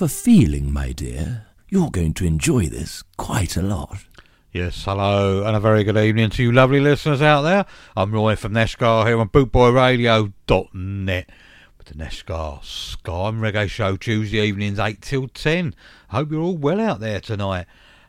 have a feeling, my dear, you're going to enjoy this quite a lot. Yes, hello, and a very good evening to you lovely listeners out there. I'm Roy from Nashgar here on bootboyradio.net with the Nashgar Ska and Reggae Show Tuesday evenings 8 till 10. I hope you're all well out there tonight.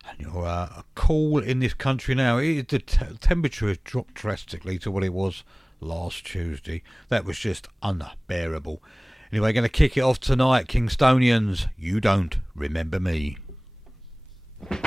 And you're uh, cool in this country now. It, the t- temperature has dropped drastically to what it was last Tuesday. That was just unbearable. Anyway, going to kick it off tonight. Kingstonians, you don't remember me. We've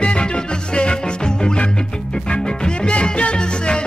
been to the same school. We've been to the same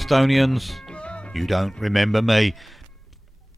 by. You don't remember me.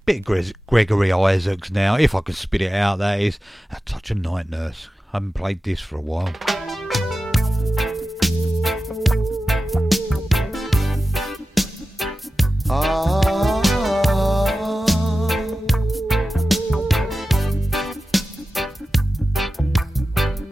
Bit Gregory Isaacs now, if I can spit it out, that is. A touch of night nurse. haven't played this for a while. Ah.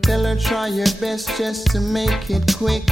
Tell her try your best just to make it quick.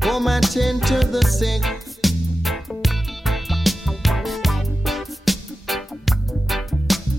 Come my tend to the sick.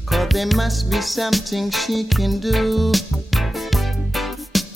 Cause there must be something she can do.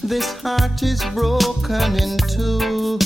This heart is broken in two.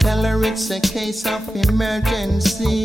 Tell her it's a case of emergency.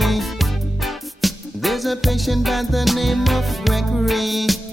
There's a patient by the name of Gregory.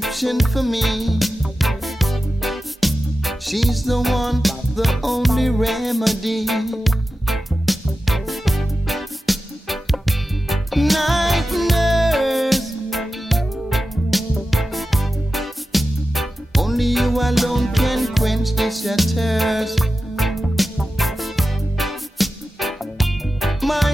prescription for me.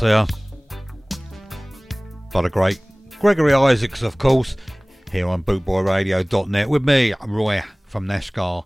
there but a great Gregory Isaacs, of course, here on bootboyradio.net with me, Roy from Nashgar.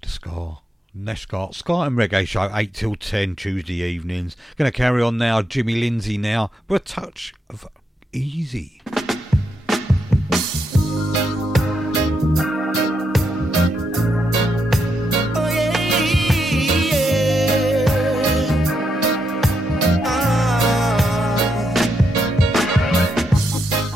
The Scar, NASCAR, and Reggae Show, 8 till 10 Tuesday evenings. Going to carry on now, Jimmy Lindsay now, with a touch of easy.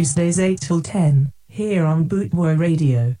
Tuesdays 8 till 10, here on Bootboy Radio.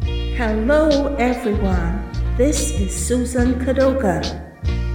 Hello, everyone. This is Susan Kadoga,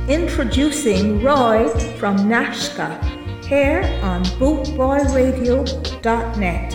introducing Roy from Nashgar, here on BootboyRadio.net.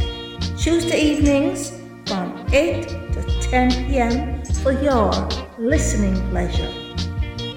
Tuesday evenings from 8 to 10 p.m. for your listening pleasure.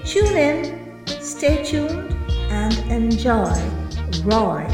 Tune in, stay tuned, and enjoy Roy.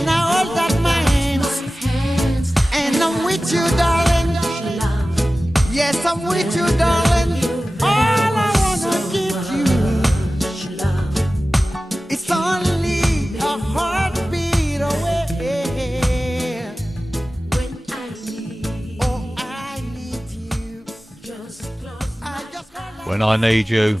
Need You.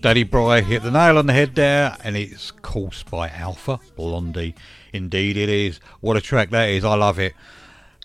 Daddy Bry hit the nail on the head there, and it's course by Alpha Blondy. Indeed, it is. What a track that is! I love it.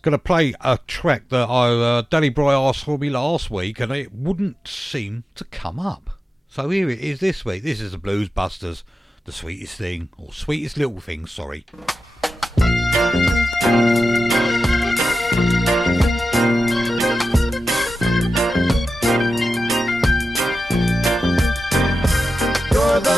Gonna play a track that I, uh, Daddy Bry asked for me last week, and it wouldn't seem to come up. So here it is this week. This is the Blues Busters, the sweetest thing, or sweetest little thing. Sorry.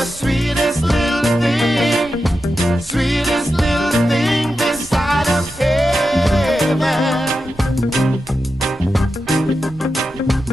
sweetest little thing, sweetest little thing this side of heaven.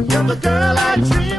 You're the girl I dream.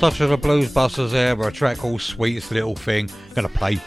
Touch of the Blues Busters there with a track called Sweetest Little Thing. Gonna play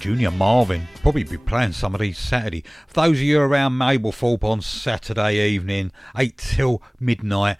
Junior Marvin. Probably be playing some of these Saturday. For those of you around Mablethorpe on Saturday evening, 8 till midnight,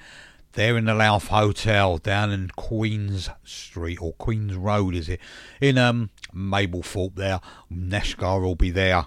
they're in the Louth Hotel down in Queens Street or Queens Road, is it? In um Mablethorpe there. Nashgar will be there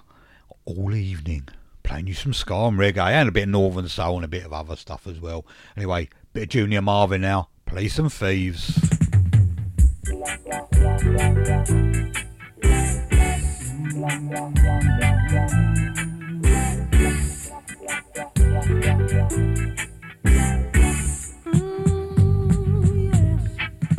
all evening. Playing you some ska and reggae and a bit of Northern Soul and a bit of other stuff as well. Anyway, bit of Junior Marvin now. Play some thieves.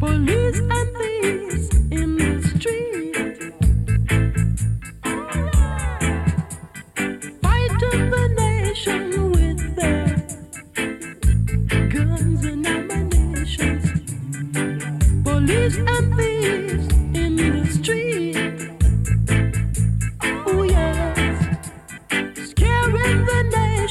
Police and thieves Police and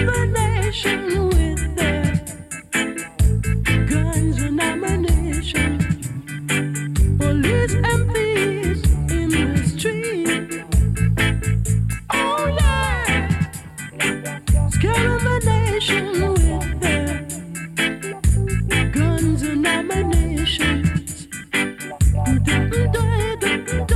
Fighting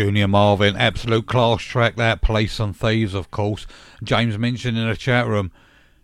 Junior Marvin, absolute class track that. Police and Thieves, of course. James mentioned in the chat room,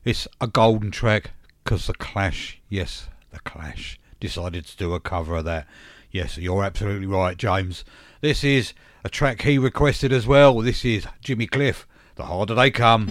it's a golden track because the Clash, yes, the Clash, decided to do a cover of that. Yes, you're absolutely right, James. This is a track he requested as well. This is Jimmy Cliff. The harder they come.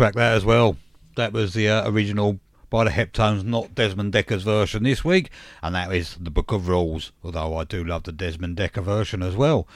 track that as well. That was the uh, original by the Heptones, not Desmond Dekker's version this week, and that is the Book of Rules. Although I do love the Desmond Decker version as well.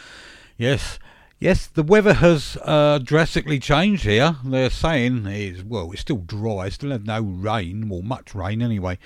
Yes, yes, the weather has uh, drastically changed here. They're saying it's well, it's still dry, still have no rain, well, much rain anyway,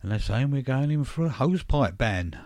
and they're saying we're going in for a hosepipe ban.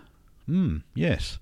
Hmm, yes.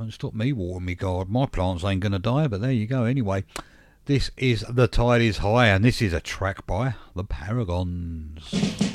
Won't stop me watering my garden. My plants ain't going to die, but there you go. Anyway, this is The Tide is High, and this is a track by The Paragons.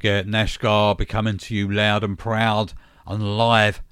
Forget, Nashgar be coming to you loud and proud and live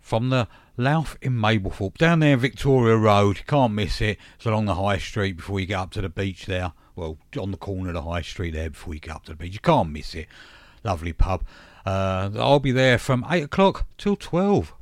from the Louth in Mablethorpe, down there Victoria Road. You can't miss it. It's along the high street before you get up to the beach there. Well, on the corner of the high street there before you get up to the beach. You can't miss it. Lovely pub. Uh, I'll be there from 8 o'clock till 12,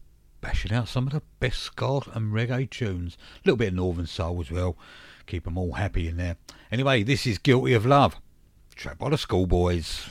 bashing out some of the best ska and reggae tunes. A little bit of Northern Soul as well. Keep them all happy in there. Anyway, this is Guilty of Love. Track by the Schoolboys.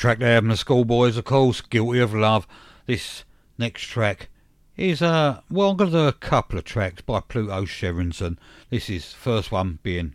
Track there from the Schoolboys, of course. Guilty of Love. This next track is uh well, I'm gonna do a couple of tracks by Pluto Shervington. This is first one being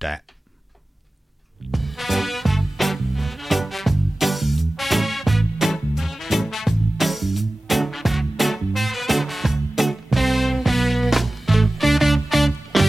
that.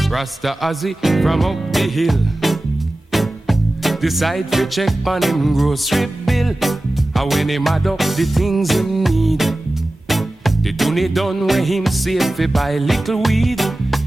Rasta Ozzy from up the hill. Decide to check on him grocery bill. And when him add up the things him need, the donny done where him save fi buy little weed.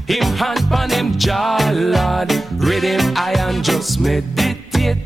Him hand pan him jaw, lord. Read him and just meditate.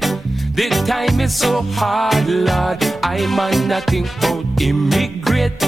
The time is so hard, lord. I man nothing about immigrate.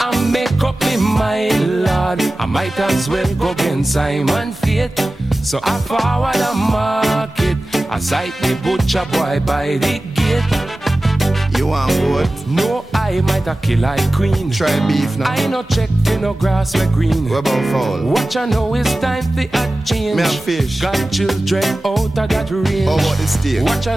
I make up my mind, Lord. I might as well go against Simon Fate. So I forward the market. I sight the butcher boy by the gate. You want what? No, I might a kill like queen. Try beef now. I no check for no grass where green. What about fowl? Watch I know it's time for a change. Me and fish. Got children out of that range. Oh, How about the steak? Watch I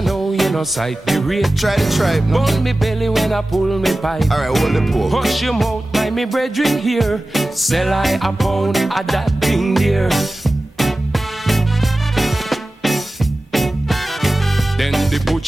know you no sight the rate. Try the tripe now. Burn me belly when I pull me pipe. Alright, hold the pork. Hush your mouth by me brethren here. Sell I a pound of that thing there.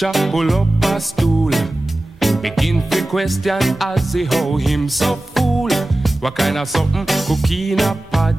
The butcher pull up a stool. Begin to question as he how him so fool. What kind of something cooking in a pot?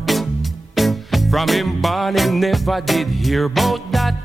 From him born never did hear about that.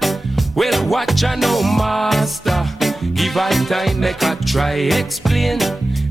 Well, watch I know master. Give I time make I try explain.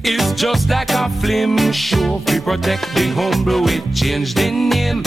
It's just like a film show. We protect the humble, we change the name.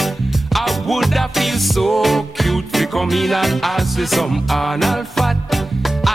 I would have feel so cute to come in and ask for some anal fat.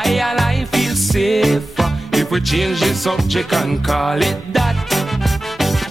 I and I feel safer if we change the subject and call it that.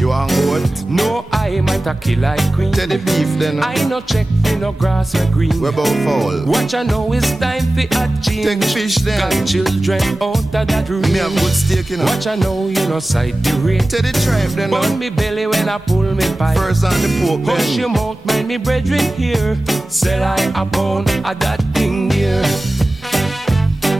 You want goat? No, I might a kill like queen. Tell the beef then. I no check for no grass or green. What about fowl? Watch I know it's time for a change. Take fish then. Got children out of that room. Me have good steak, you know. Watch I know you no sight the rate. Tell the tripe then. Burn me belly when I pull me pipe. First on the pork Hush then. your mouth, mind me brethren here. Sell I a pound of that thing there.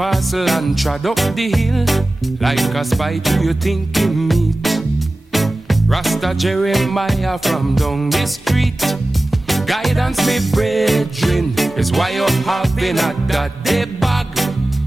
Parcel and trod up the hill like a spy to your thinking meet. Rasta Jeremiah from down the street. Guidance, me brethren, is why you're having a that day bag.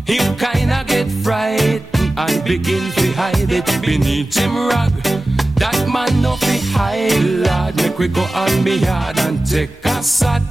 Him kinda get frightened and begin to hide it beneath him rag. That man no fi high lad, make we go on me yard and take a sat.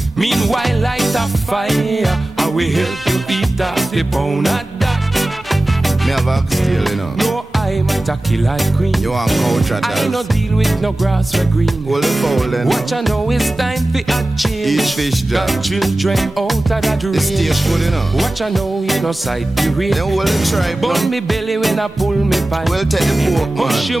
Meanwhile, light a fire, I will help you eat the pound of that. Me have a steel, you know. No, I might a kill like queen. You want at I no deal with no grass or green. Hold the fowl then. Watch I know it's time for a change. Eat fish, Got children out of that range. The steak good, you know. Watch I know you no sight the rate. Then hold the tripe Burn me belly when I pull me pipe. Well, take the pork, man. your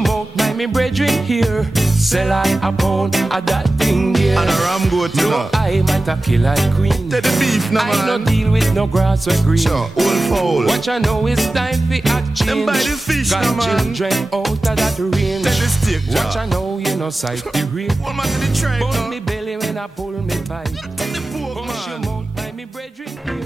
mouth, my me brethren here. Sell I a pound of that thing there. And a ram goat, you No, know. I might a kill like queen. Take the beef now, I no deal with no grass or green. Sure, hold fowl. Watch I know it's time for a change. Them buy the fish Got now, man. children out of that range. Take the steak, Watch Jack. I know you no sight the real. Hold man to the tripe Burn now. me belly when I pull me pipe. Take the pork, Hush your mouth, my me brethren here.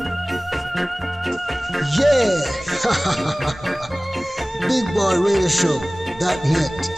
Yeah! Big Boy Radio Show dot net.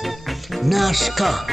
Nashgar.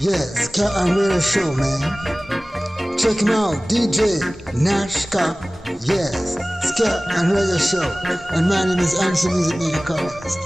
Yes, Ska and Radio Show, man. Check him out, DJ Nashgar. Yes, Ska and Radio Show. And my name is Answer Music Media Collins.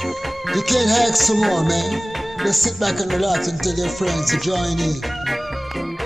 You can't hack some more, man. Just sit back and relax and tell your friends to join in.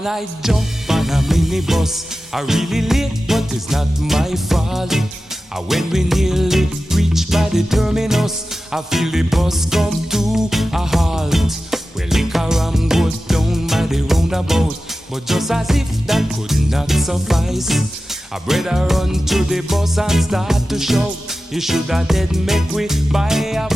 Sunday I jump on a minibus. I really late, but it's not my fault. And when we nearly reach by the terminus, I feel the bus come to a halt. Well, liquor ram goes down by the roundabout, but just as if that could not suffice, I brother run to the bus and start to shout. You should have dead make we buy a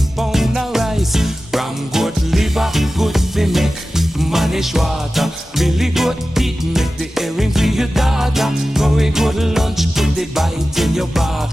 pound of rice. Ram good liver, good fi make manish water. Billy good teeth make the earring for your daughter. Very good lunch, put the bite in your back.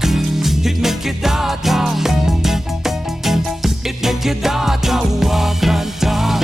It make your daughter. It make your daughter walk and talk.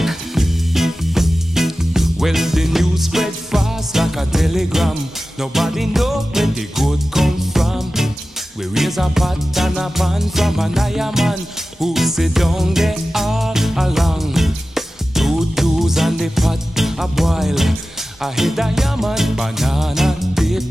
Well, the news spread fast like a telegram. Nobody know where the good come from. We raise a pot and a pan from an iron man who sit down there all along. And the pot a boil. I hit a yaman banana dip.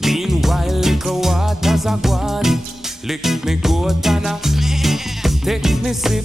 Meanwhile, little waters a gone. Lick me goat and a take me sip.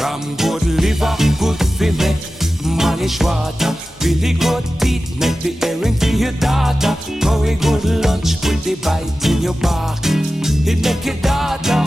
Ram good liver, good fi make manish water. Really good teeth, make the earring for your daughter. Very good lunch, put the bite in your back. It make your daughter.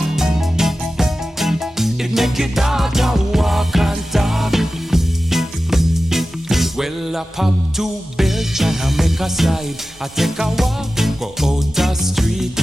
It make your daughter walk and talk. Well, I pop to Belgium and make a slide. I take a walk, go out the street.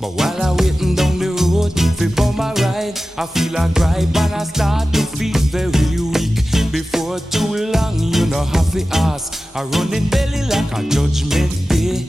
But while I waiting down the road for my ride, I feel a gripe and I start to feel very weak. Before too long, you know have to ask. I run in belly like a judgment day.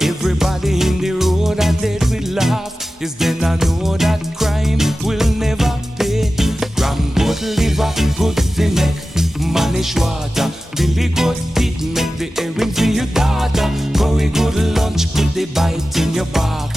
Everybody in the road I dead with laugh. Is then I know that crime will never pay. Ram good liver, good to make eh? Manish water. Billy good teeth make the earring for your daughter. Curry good lunch, put the bite in your back.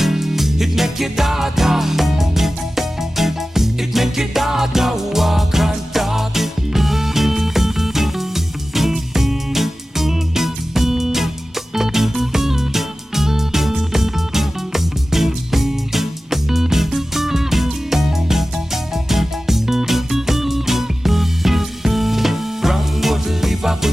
It make your daughter. It make your daughter walk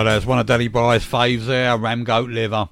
Know there's one of Daddy Bry's faves there, ram goat liver.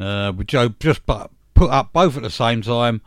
Uh, Joe just put, up both at the same time.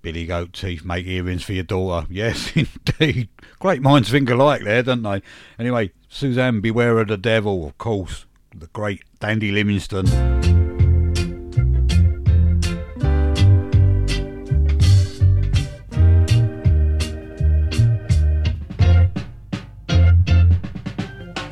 Billy Goat Teeth make earrings for your daughter. Yes, indeed. Great minds think alike there, don't they? Anyway, Suzanne, beware of the devil, of course. The great Dandy Livingstone.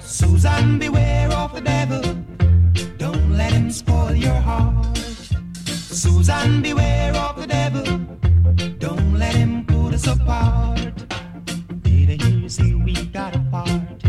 Susan, beware. Him spoil your heart. Susan, beware of the devil. Don't let him put us apart. Did I hear you say we got apart?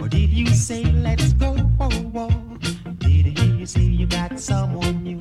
Or did you say let's go for a walk? Did I hear you say you got someone new?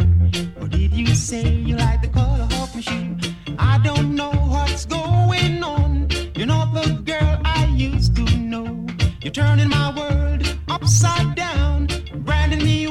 Or did you say you like the color of my shoe? I don't know what's going on. You're not the girl I used to know. You're turning my world upside down, branding me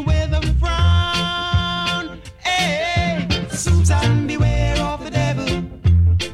Susan, beware of the devil.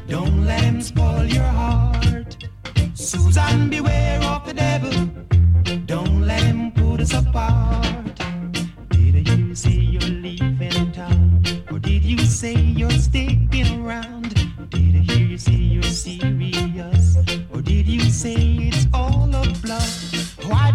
Don't let him spoil your heart. Susan, beware of the devil. Don't let him put us apart. Did you say you're leaving town? Or did you say you're sticking around? Did I hear you say you're serious? Or did you say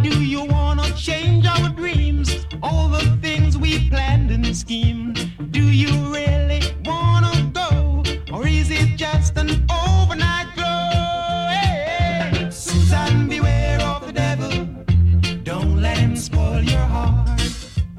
do you wanna change our dreams? All the things we planned and schemed. Do you really wanna go? Or is it just an overnight glow? Hey, Susan, beware of the devil. Don't let him spoil your heart.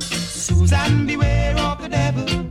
Susan, beware of the devil.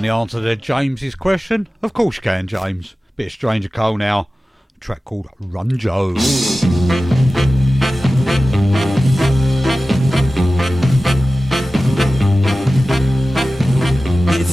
And the answer to James's question? Of course you can, James. Bit of Stranger Cole now. A track called Run Joe. This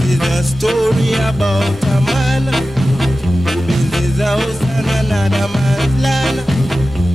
is a story about a man who built his house on another man's land.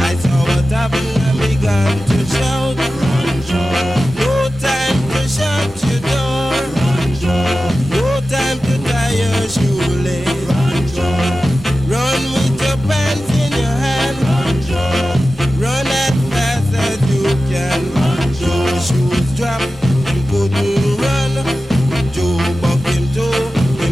I saw what happened and began to shout.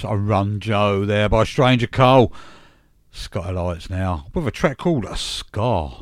That's a run Joe there by Stranger Cole. Sky now with a track called A Scar.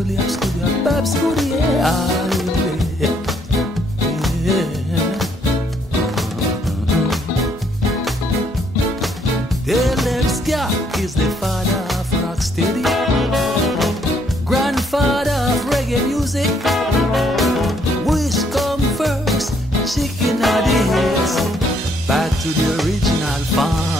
equally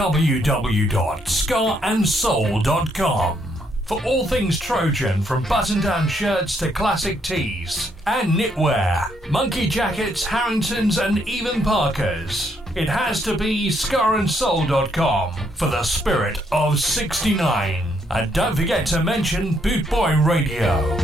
www.scarandsoul.com for all things Trojan, from button down shirts to classic tees and knitwear, monkey jackets, Harringtons, and even Parkers. It has to be scarandsoul.com for the spirit of 69. And don't forget to mention Boot Boy Radio.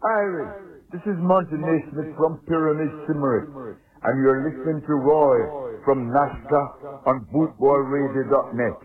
Hi, this is Monty Neysmith from Pyramid Symarip, and you're listening to Roy from NASA on bootboyradio.net.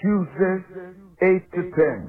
Tuesdays, 8 to 10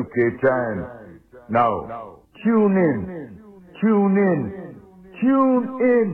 UK time. Now, tune in, tune in, tune in,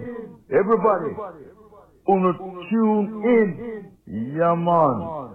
everybody. Uno, tune in. Yaman.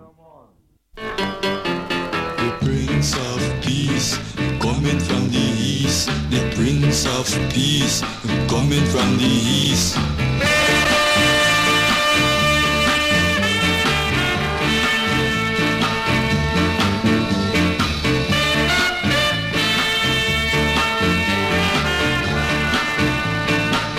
The Prince of Peace coming from the East. The Prince of Peace coming from the East.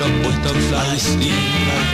Float like a butterfly, sting like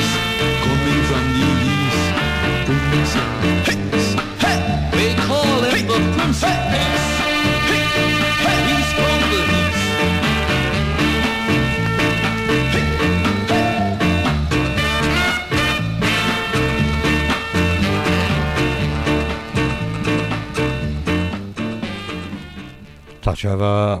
Of uh,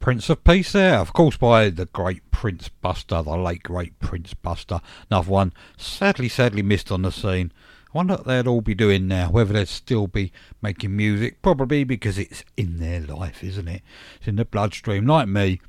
Prince of Peace there, of course, by the great Prince Buster, the late great Prince Buster. Another one, sadly, sadly missed on the scene. I wonder what they'd all be doing now, whether they'd still be making music. Probably because it's in their life, isn't it? It's in the bloodstream, like me.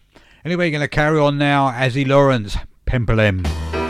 Anyway, going to carry on now. Azzy Lawrence, Pempelem.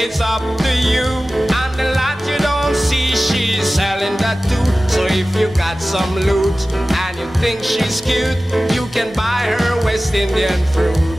It's up to you. And the lot you don't see, she's selling that too. So if you got some loot and you think she's cute, you can buy her West Indian fruit.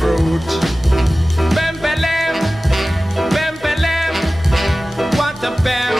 Indian fruit. Pempelem, pempelem, what a what.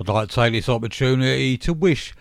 I'd like to take this opportunity to wish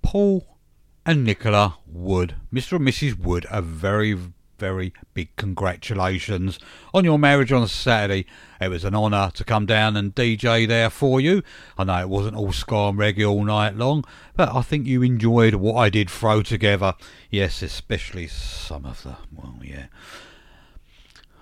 Paul and Nicola Wood, Mr. and Mrs. Wood, a very, very big congratulations on your marriage on Saturday. It was an honour to come down and DJ there for you. I know it wasn't all ska and reggae all night long, but I think you enjoyed what I did throw together. Yes, especially some of the, well, yeah.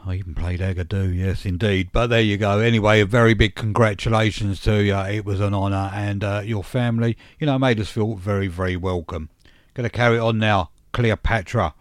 I even played Agadoo, yes, indeed. But there you go. Anyway, a very big congratulations to you. It was an honour, and uh, your family, you know, made us feel very, very welcome. Going to carry on now. Cleopatra,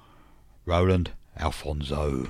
Roland Alphonso.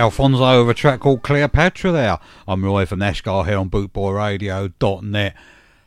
Alphonso with a track called Cleopatra there. I'm Roy from Nashgar here on bootboyradio.net.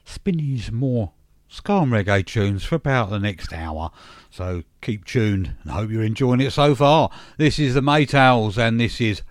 Spinning some more ska and reggae tunes for about the next hour. So keep tuned and hope you're enjoying it so far. This is the Maytals and this is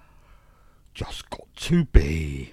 Just Got To Be.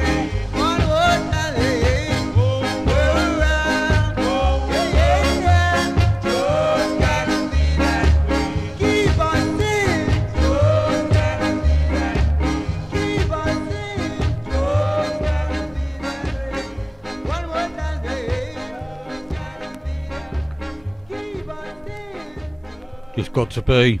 B.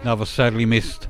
Another sadly missed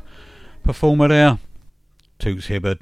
performer there. Toots Hibbert.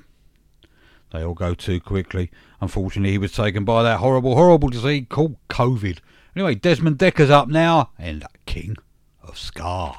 They all go too quickly. Unfortunately, he was taken by that horrible, horrible disease called COVID. Anyway, Desmond Dekker's up now and King of Ska.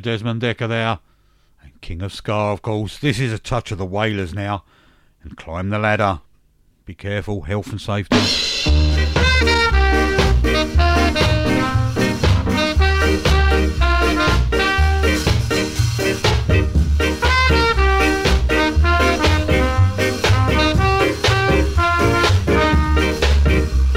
Desmond Dekker there. And King of Ska, of course. This is a touch of the Wailers now. And climb the ladder. Be careful, health and safety.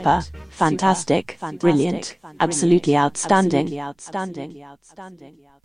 super, fantastic, brilliant, absolutely outstanding.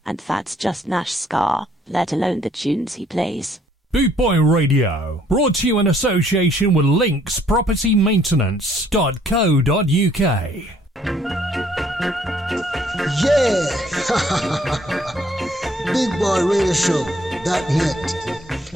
And that's just Nashgar, let alone the tunes he plays. Boot Boy Radio, brought to you in association with Links Property Maintenance.co.uk. Yeah! Big Boy Radio Show, that net.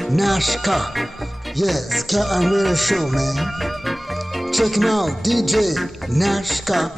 NASCAR. Yes, Cat and Radio Show, man. Check him out, DJ Nashka.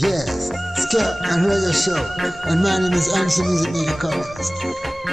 Yes, Scat and Radio Show. And my name is Anson Music Media Collins.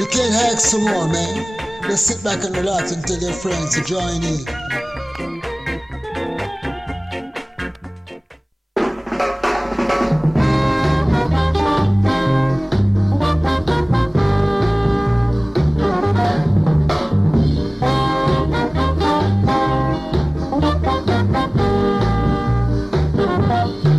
You can't hack some more, man. Just sit back and relax and tell your friends to join in.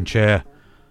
Rocking chair.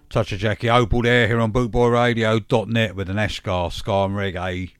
Touch of Jackie Opel there here on bootboyradio.net with an Ashgar Ska and Reggae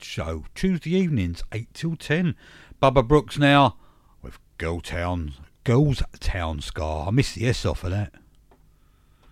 show. Tuesday evenings, 8 till 10. Baba Brooks now with Girl Town, Girls Town Ska. I missed the S off of that.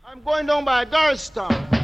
I'm going down by Garstown.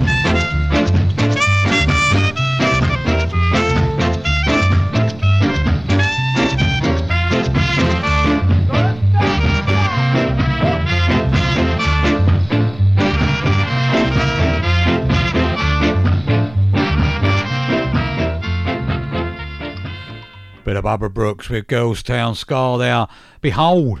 Baba Brooks with Girls Town Ska there. Behold,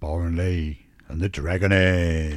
Byron Lee and the Dragonaires.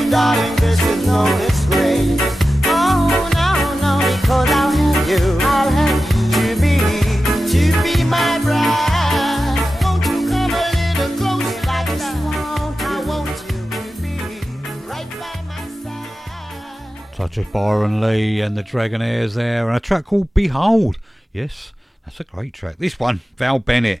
And the Dragonaires there, and a track called Behold. Yes, that's a great track. This one, Val Bennett,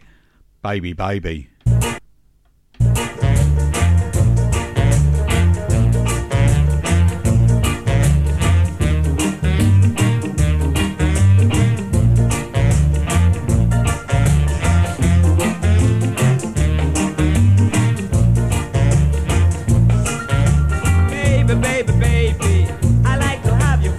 Baby Baby.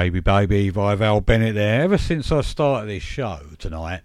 Baby Baby by Val Bennett there. Ever since I started this show tonight,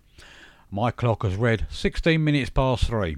my clock has read 16 minutes past three.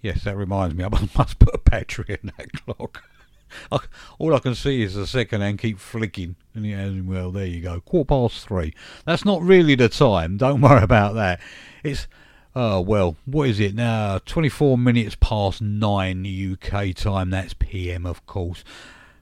Yes, that reminds me, I must put a battery in that clock. All I can see is the second hand keep flicking. And yeah, well, there you go. Quarter past three. That's not really the time. Don't worry about that. It's, oh, uh, well, what is it now? 24 minutes past nine UK time. That's PM, of course.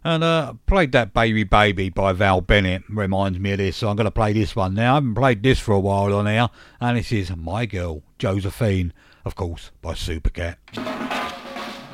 And uh, played that Baby Baby by Val Bennett. Reminds me of this. So I'm going to play this one now. I haven't played this for a while on here. And this is My Girl, Josephine, of course, by Supercat.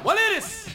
Well, it is.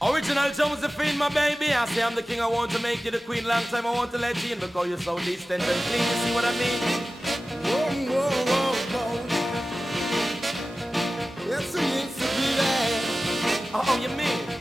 Original Josephine, my baby. I say I'm the king. I want to make you the queen. Long time I want to let you in because you're so distant and clean. You see what I mean? Whoa, whoa, whoa, whoa. Yes, it needs to be there. Oh, you mean?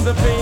Josephine, Josephine.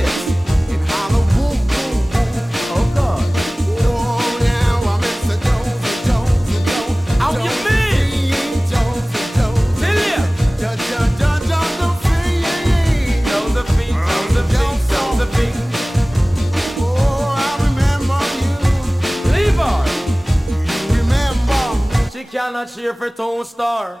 Cheer for Tone Star.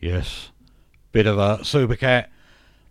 Yes. Bit of a supercat.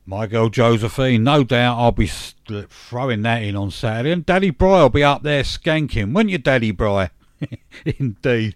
My girl Josephine. No doubt I'll be throwing that in on Saturday. And Daddy Bry will be up there skanking. Wouldn't you, Daddy Bry? Indeed.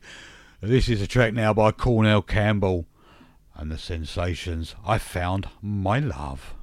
This is a track now by Cornell Campbell. And the sensations. I found my love.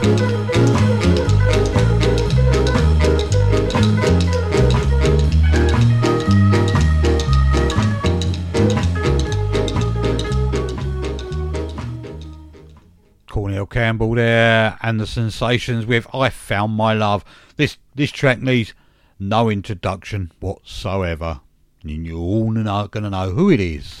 There and the Sensations with I Found My Love. This this track needs no introduction whatsoever. And you're all gonna know who it is.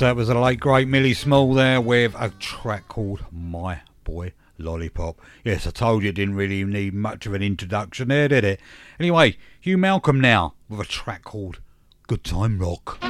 Course, that was the late great Millie Small there with a track called My Boy Lollipop. Yes, I told you it didn't really need much of an introduction there, did it? Anyway, Hugh Malcolm now with a track called Good Time Rock.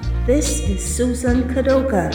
This is Susan Kadoka,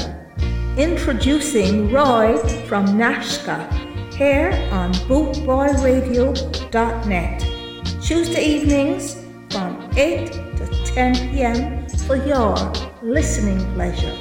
introducing Roy from Nashgar here on bootboyradio.net. Tuesday evenings from 8 to 10 p.m. for your listening pleasure.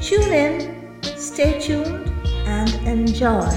Tune in, stay tuned, and enjoy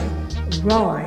Roy.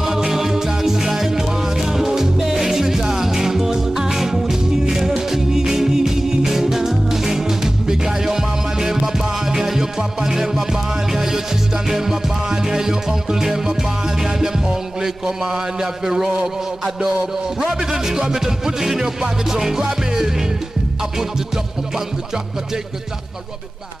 Grab it and scrub it and put it in your pocket, so grab it. I put upon the truck, I take I rub it back.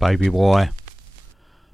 Baby Boy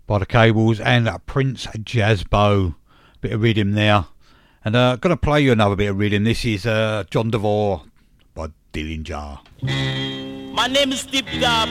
by the Cables and Prince Jazzbo. Bit of rhythm there. And uh gonna play you another bit of rhythm. This is uh, John DeVore by Dillinger. My name is Tip Top,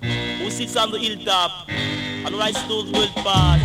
who sits on the hilltop and writes those world pass,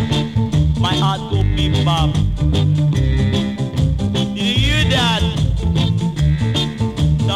My heart go beep bop.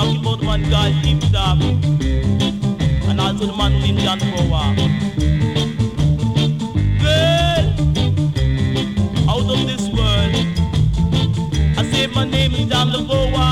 Talking about and also the man Power. Girl, out of this world, I say my name is John Lavoa.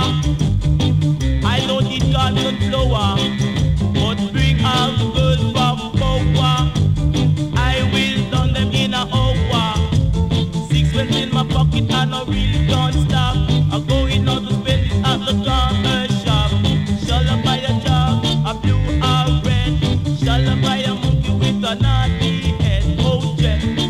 I don't eat garden flower,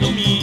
to me.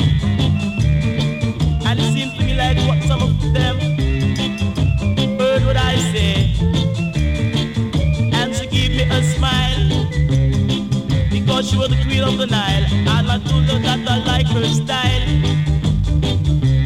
And it seems to me like what some of them heard what I say. And she gave me a smile because she was the queen of the Nile. And I told her that I like her style.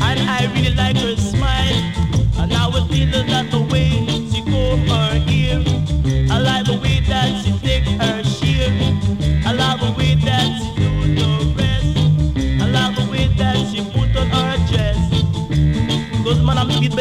And I really like her smile. And I tell her that the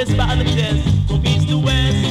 the. From east to west.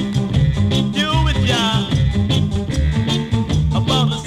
About the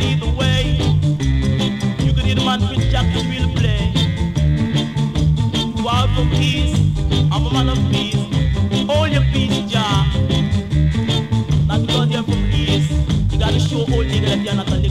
lead the way. You can hear the man really play. From east, I'm a man of peace. Hold your peace, you're from east, you gotta show you're not a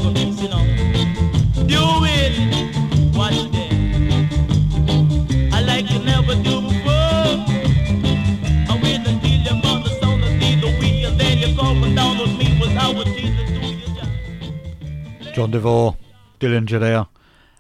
John DeVore, Dillinger there.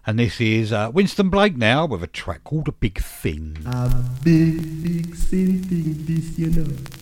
And this is uh, Winston Blake now with a track called A Big Thing. A big, big city thing, this you know.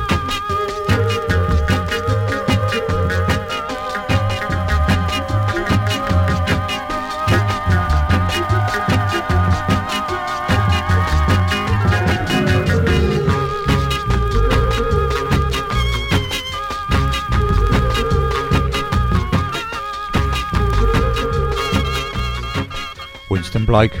Blake.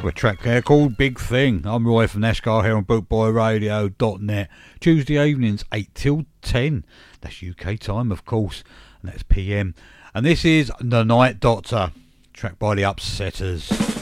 With a track there called Big Thing. I'm Roy from Nashgar here on BootboyRadio.net. Tuesday evenings, 8 till 10. That's UK time, of course, and that's PM. And this is The Night Doctor, track by the Upsetters.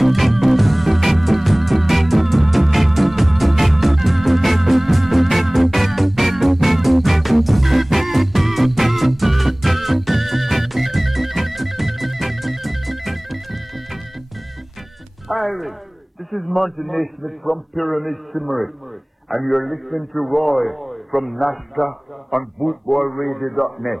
This is from Pyramid Cymru, and you're listening to Roy from Nashgar on bootboyradio.net.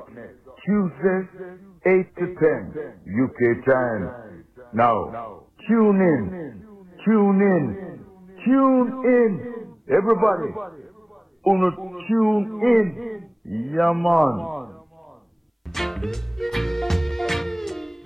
Tuesdays, 8 to 10, UK time. Now, tune in, tune in, tune in, everybody. Uno tune in, yeah man.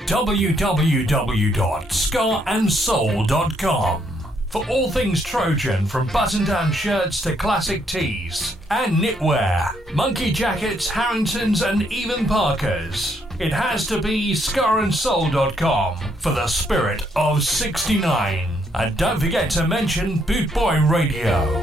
www.skaandsoul.com for all things Trojan from button down shirts to classic tees and knitwear, monkey jackets, Harringtons, and even parkas. It has to be skaandsoul.com for the spirit of 69. And don't forget to mention Bootboy Radio.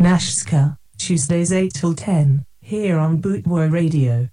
Nashgar, Tuesdays 8 till 10, here on Bootboy Radio.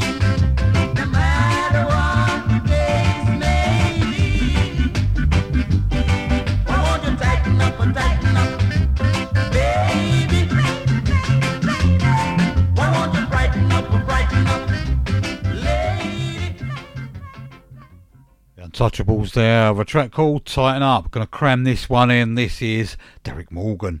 Untouchables there of a track called Tighten Up. Gonna cram this one in. This is Derek Morgan.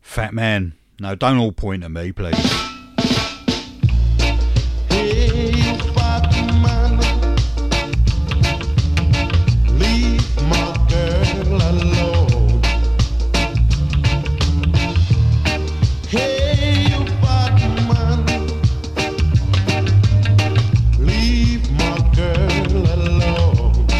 Fat man. No, don't all point at me, please.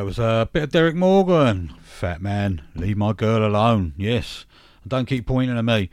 That was a bit of Derek Morgan. Fat man, leave my girl alone. Yes, don't keep pointing at me.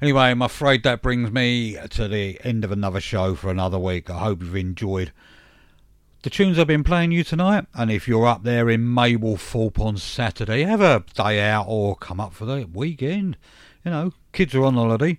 Anyway, I'm afraid that brings me to the end of another show for another week. I hope you've enjoyed the tunes I've been playing you tonight. And if you're up there in Mablethorpe on Saturday, have a day out or come up for the weekend. You know, kids are on holiday.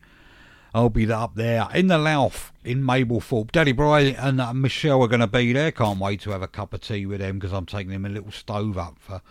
I'll be up there in the Louth in Mablethorpe. Daddy Bry and uh, Michelle are going to be there. Can't wait to have a cup of tea with them because I'm taking him a little stove up for,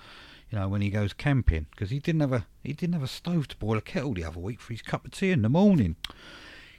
you know, when he goes camping because he didn't have a he didn't have a stove to boil a kettle the other week for his cup of tea in the morning.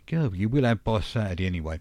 Girl, you will have by Saturday anyway.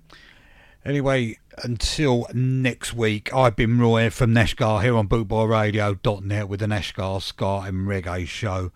Anyway, until next week, I've been Roy from Nashgar here on bootboyradio.net with the Nashgar Ska and Reggae Show.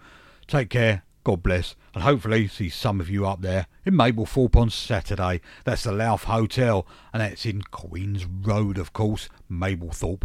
Take care, God bless, and hopefully see some of you up there in Mablethorpe on Saturday. That's the Louth Hotel, and that's in Queen's Road, of course, Mablethorpe.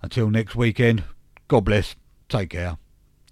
Until next weekend, God bless, take care.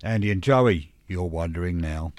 Andy and Joey, you're wondering now.